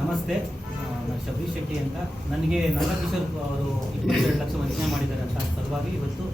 ನಮಸ್ತೆ. ನಾನು ಶಬರೀಶ್ ಶೆಟ್ಟಿ ಅಂತ. ನನಗೆ ನಂದಕಿಶೋರ್ ಅವರು ಇಪ್ಪತ್ತೆರಡು ಲಕ್ಷ ವಂಚನೆ ಮಾಡಿದ್ದಾರೆ ಅಂತ ಸಲುವಾಗಿ ಇವತ್ತು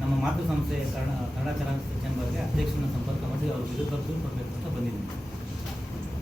ನಮ್ಮ ಮಾತೃ ಸಂಸ್ಥೆ ಕನ್ನಡ ಕನ್ನಡ ಚಲನಚಿತ್ರ ಚೇಂಬರ್ಗೆ ಅಧ್ಯಕ್ಷರನ್ನ ಸಂಪರ್ಕ ಮಾಡಿ ಅವರು ವಿರುದ್ಧ ದೂರು ಕೊಡಬೇಕು ಅಂತ ಬಂದಿದ್ದೀನಿ.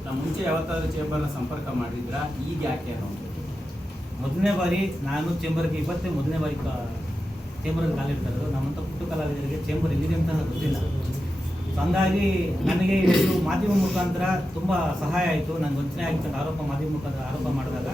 ನಾನು ಮುಂಚೆ ಯಾವತ್ತಾದರೂ ಚೇಂಬರ್ನ ಸಂಪರ್ಕ ಮಾಡಿದ್ರ? ಈಗ ಯಾಕೆ ಅನ್ನೋದು ಮೊದಲನೇ ಬಾರಿ ನಾನು ಚೇಂಬರ್ಗೆ ಇವತ್ತೇ ಮೊದಲನೇ ಬಾರಿ ಕಾ ಚೇಂಬರಲ್ಲಿ ಕಾಲಿಡ್ತಾರೆ ನಮ್ಮಂಥ ಪುಟ್ಟ ಕಲಾವಿದರಿಗೆ ಚೇಂಬರ್ ಎಲ್ಲಿದೆ ಅಂತ ಗೊತ್ತಿಲ್ಲ. ಸೊ ಹಂಗಾಗಿ ನನಗೆ ಇದು ಮಾಧ್ಯಮ ಮುಖಾಂತರ ತುಂಬ ಸಹಾಯ ಆಯಿತು. ನನಗೆ ವಂಚನೆ ಆಯಿತು ಅಂತ ಆರೋಪ ಮಾಧ್ಯಮ ಮುಖಾಂತರ ಆರೋಪ ಮಾಡಿದಾಗ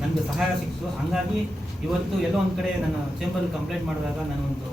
ನನಗೆ ಸಹಾಯ ಸಿಕ್ತು ಹಂಗಾಗಿ ಇವತ್ತು ಎಲ್ಲೋ ಒಂದು ಕಡೆ ನನ್ನ ಚೇಂಬರ್ ಕಂಪ್ಲೇಂಟ್ ಮಾಡಿದಾಗ ನನಗೊಂದು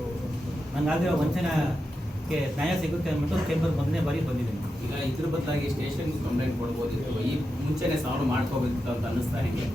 ನನಗಾಗಿರೋ ವಂಚನೆಗೆ ನ್ಯಾಯ ಸಿಗುತ್ತೆ ಅಂದ್ಬಿಟ್ಟು ಚೇಂಬರ್ ಮೊದಲನೇ ಬಾರಿ ಬಂದಿದೆ. ಈಗ ಇದ್ರ ಬದಲಾಗಿ ಸ್ಟೇಷನ್ ಕಂಪ್ಲೇಂಟ್ ಕೊಡ್ಬೋದಿತ್ತು ಈ ಮುಂಚೆನೇ ಸಾವಿರ ಮಾಡ್ಕೋಬೇಕಿತ್ತು ಅಂತ ಅನ್ನಿಸ್ತಾ ಹೇಗೆ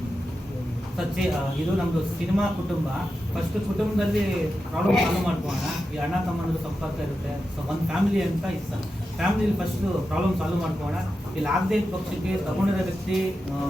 ಸಚ್ಚಿ ಇದು ನಮ್ಮದು ಸಿನಿಮಾ ಕುಟುಂಬ. ಫಸ್ಟ್ ಕುಟುಂಬದಲ್ಲಿ ಪ್ರಾಬ್ಲಮ್ ಸಾಲ್ವ್ ಮಾಡ್ಕೋಣ ಈ ಅಣ್ಣ ತಮ್ಮನದು ಸಂಪರ್ಕ ಇರುತ್ತೆ. ಸೊ ಒಂದು ಫ್ಯಾಮಿಲಿ ಅಂತ ಇಷ್ಟ ಫ್ಯಾಮಿಲಿಲಿ ಫಸ್ಟ್ ಪ್ರಾಬ್ಲಮ್ ಸಾಲ್ವ್ ಮಾಡ್ಕೋಣ ಇಲ್ಲಿ ಆಗದೆ ಪಕ್ಷಕ್ಕೆ ತಗೊಂಡಿರೋ ವ್ಯಕ್ತಿ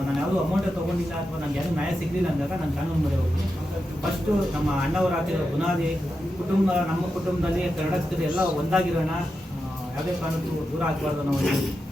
ನಾನು ಯಾವುದೂ ಅಮೌಂಟ್ ತಗೊಂಡಿಲ್ಲ ಅಥವಾ ನನಗೆ ಯಾರು ನ್ಯಾಯ ಸಿಗಲಿಲ್ಲ ಅಂದಾಗ ನಾನು ಕಾನೂನು ಮೊರೆ ಹೋಗ್ತೀನಿ ಫಸ್ಟು ನಮ್ಮ ಅಣ್ಣವರ ಹಾಕಿರೋ ಬುನಾದಿ, ಕುಟುಂಬ, ನಮ್ಮ ಕುಟುಂಬದಲ್ಲಿ ಕನ್ನಡಸ್ಥರು ಎಲ್ಲ ಒಂದಾಗಿರೋಣ. ಯಾವುದೇ ಕಾರಣಕ್ಕೂ ದೂರ ಆಗಬಾರ್ದು ಅನ್ನೋ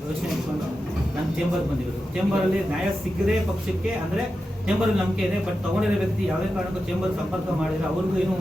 ಯೋಚನೆ ಇಟ್ಕೊಂಡು ನಾನು ಚೇಂಬರ್ಗೆ ಬಂದಿರೋದು. ಚೇಂಬರಲ್ಲಿ ನ್ಯಾಯ ಸಿಗದೇ ಪಕ್ಷಕ್ಕೆ, ಅಂದರೆ ಚೇಂಬರ್ಗೆ ನಂಬಿಕೆ ಇದೆ ಬಟ್ ತಗೊಂಡಿರೋ ವ್ಯಕ್ತಿ ಯಾವುದೇ ಕಾರಣಕ್ಕೂ ಚೇಂಬರ್ ಸಂಪರ್ಕ ಮಾಡಿದ್ರೆ ಅವ್ರಿಗೂ ಏನು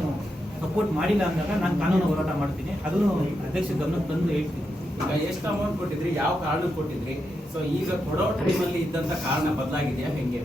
ಸಪೋರ್ಟ್ ಮಾಡಿಲ್ಲ ಅಂದಾಗ ನಾನು ಕಾನೂನು ಹೋರಾಟ ಮಾಡ್ತೀನಿ. ಅದನ್ನು ಅಧ್ಯಕ್ಷ ಗಮನಕ್ಕೆ ತಂದು ಹೇಳ್ತೀನಿ. ಈಗ ಎಷ್ಟು ಅಮೌಂಟ್ ಕೊಟ್ಟಿದ್ರಿ ಯಾವ ಕಾರಣ ಕೊಟ್ಟಿದ್ರಿ? ಸೊ ಈಗ ಕೊಡೋ ಟೈಮಲ್ಲಿ ಇದ್ದಂಥ ಕಾರಣ ಬದಲಾಗಿದೆಯಾ ಹೆಂಗೆ?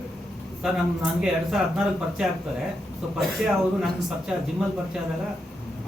ಸರ್ ನಮ್ಮ ನನಗೆ ಎರಡು ಸಾವಿರದ ಹದಿನಾಲ್ಕು ಪರಿಚಯ ಆಗ್ತಾರೆ. ಸೊ ಪರಿಚಯ ಅವರು ನನ್ನ ಪರಿಚಯ ಜಿಮ್ಮಲ್ಲಿ ಪರಿಚಯ ಆದಾಗ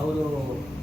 ಅವರು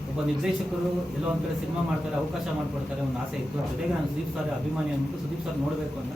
ಒಬ್ಬ ನಿರ್ದೇಶಕರು ಎಲ್ಲ ಒಂದು ಕಡೆ ಸಿನಿಮಾ ಮಾಡ್ತಾರೆ ಅವಕಾಶ ಮಾಡಿಕೊಡ್ತಾರೆ ಒಂದು ಆಸೆ ಇತ್ತು. ಜೊತೆಗೆ ನಾನು ಸುದೀಪ್ ಸರ್ ಅಭಿಮಾನಿ ಅಂದ್ಬಿಟ್ಟು ಸುದೀಪ್ ಸರ್ ನೋಡಬೇಕು ಅಂತ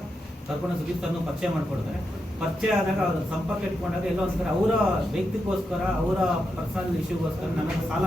ಕರ್ಕೊಂಡು ಸುದೀಪ್ ಸರ್ನು ಪರಿಚಯ ಮಾಡಿಕೊಡ್ತಾರೆ. ಪರಿಚಯ ಆದಾಗ ಅವ್ರ ಸಂಪರ್ಕ ಇಟ್ಕೊಂಡಾಗ ಎಲ್ಲ ಒಂದ್ಸರಿ ಅವರ ವ್ಯಕ್ತಿಗೋಸ್ಕರ, ಅವರ ಪರ್ಸನಲ್ ಇಶ್ಯೂಗೋಸ್ಕರ ನನ್ನ ಸಾಲ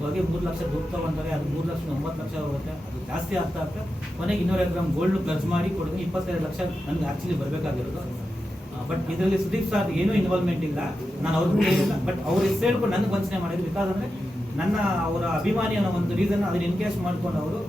ಹೋಗಿ ಮೂರು ಲಕ್ಷ ದುಡ್ಡು ತಗೊಂತಾರೆ ಅದು ಮೂರು ಲಕ್ಷ ಒಂಬತ್ತು ಲಕ್ಷ ಹೋಗುತ್ತೆ. ಅದು ಜಾಸ್ತಿ ಆಗ್ತಾ ಆಗ್ತಾ ಕೊನೆಗೆ ಇನ್ನೂರೈದು ಗ್ರಾಮ್ ಗೋಲ್ಡ್ ಖರ್ಚು ಮಾಡಿ ಕೊಡೋದು. ಇಪ್ಪತ್ತೈದು ಲಕ್ಷ ನನಗೆ ಆ್ಯಕ್ಚುಲಿ ಬರಬೇಕಾಗಿರೋದು. ಬಟ್ ಇದರಲ್ಲಿ ಸುದೀಪ್ ಸರ್ ಏನೂ ಇನ್ವಾಲ್ವ್ಮೆಂಟ್ ಇಲ್ಲ. ನಾನು ಅವ್ರಿಗೂ ಹೇಳಿಲ್ಲ. ಬಟ್ ಅವ್ರು ಹೆಸರು ಹೇಳ್ಕೊಂಡು ನನಗೆ ವಂಚನೆ ಮಾಡಿದ್ರು. ಬಿಕಾಸ್ ಅಂದರೆ ನನ್ನ ಅವರ ಅಭಿಮಾನಿ ಅನ್ನೋ ಒಂದು ರೀಸನ್ ಅದನ್ನ ಎನ್ಕೇಜ್ ಮಾಡಿಕೊಂಡು ಅವರು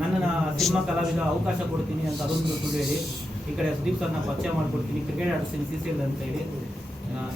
ನನ್ನನ್ನು ಸಿನಿಮಾ ಕಲಾವಿದ ಅವಕಾಶ ಕೊಡ್ತೀನಿ ಅಂತ ಅದೊಂದು ಸುಳ್ಳು ಹೇಳಿ. ಈ ಕಡೆ ಸುದೀಪ್ ಸರ್ನ ಪರಿಚಯ ಮಾಡ್ಕೊಡ್ತೀನಿ. ಕ್ರಿಕೆಟ್ ಆಡಿಸ್ತೀನಿ ಸಿ ಸಿ ಎಲ್ ಅಂತ ಹೇಳಿ.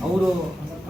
ಅವರು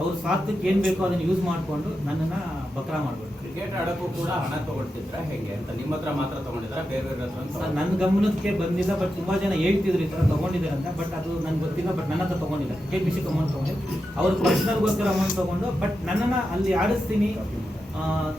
ಅವ್ರ ಸ್ವಾರ್ಥಕ್ಕೆ ಏನು ಬೇಕೋ ಅದನ್ನು ಯೂಸ್ ಮಾಡಿಕೊಂಡು ನನ್ನನ್ನು ಬಕ್ರಾ ಮಾಡ್ಬೋದು ಕ್ರಿಕೆಟ್ ಆಡೋಕ್ಕೂ ಕೂಡ ಹಣ ತಗೊಳ್ತಿದ್ರ ಹೇಗೆ ಅಂತ? ನಿಮ್ಮ ಹತ್ರ ಮಾತ್ರ ತಗೊಂಡಿದ್ರ? ಬೇರೆ ಬೇರೆ ಹತ್ರ ನನ್ನ ಗಮನಕ್ಕೆ ಬಂದಿಲ್ಲ ಬಟ್ ತುಂಬಾ ಜನ ಹೇಳ್ತಿದ್ರು ಈ ಥರ ತಗೊಂಡಿದ್ದಾರೆ ಅಂತ ಬಟ್ ಅದು ನನ್ಗೆ ಗೊತ್ತಿಲ್ಲ ಬಟ್ ನನ್ನ ಹತ್ರ ತಗೊಂಡಿಲ್ಲ. ಕ್ರಿಕೆಟ್ ವಿಷಯಕ್ಕೆ ಅಮೌಂಟ್ ತಗೊಂಡು. ಅವ್ರ ಪರ್ಸನಲ್ಗೋಸ್ಕರ ಅಮೌಂಟ್ ತಗೊಂಡು ಬಟ್ ನನ್ನನ್ನು ಅಲ್ಲಿ ಆಡಿಸ್ತೀನಿ.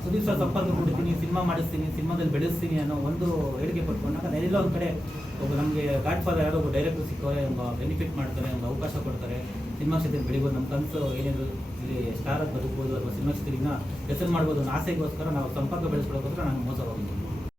ಸುದೀಪ್ ಸರ್ ಸಂಪರ್ಕ ಕೊಡ್ತೀನಿ, ಸಿನಿಮಾ ಮಾಡಿಸ್ತೀನಿ, ಸಿನಿಮಾದಲ್ಲಿ ಬೆಳೆಸ್ತೀನಿ ಅನ್ನೋ ಒಂದು ಹೇಳಿಕೆ ಪಡ್ಕೊಂಡಾಗ ನಾನೆಲ್ಲ ಒಂದು ಕಡೆ ಒಬ್ಬ ನಮಗೆ ಗಾಡ್ ಫಾದರ್ ಯಾರೋ ಒಬ್ಬ ಡೈರೆಕ್ಟರ್ ಸಿಕ್ಕೋರೆ ಒಂದು ಬೆನಿಫಿಟ್ ಮಾಡ್ತಾರೆ, ಒಂದು ಅವಕಾಶ ಕೊಡ್ತಾರೆ, ಸಿನಿಮಾ ಕ್ಷೇತ್ರ ಬೆಳಿಬೋದು ನಮ್ಮ ಕನಸು, ಏನೇನು ಇಲ್ಲಿ ಸ್ಟಾರ್ ಬದುಕ್ಬೋದು, ಅಥವಾ ಸಿನಿಮಾ ಕ್ಷೇತ್ರದಿಂದ ಹೆಸರು ಮಾಡ್ಬೋದು ಆಸೆಗೋಸ್ಕರ ನಾವು ಸಂಪರ್ಕ ಬೆಳೆಸ್ಕೊಳ್ಳೋಕೋಸ್ಕರ ನಾನು ಮೋಸ ಹೋಗಿದ್ದೀನಿ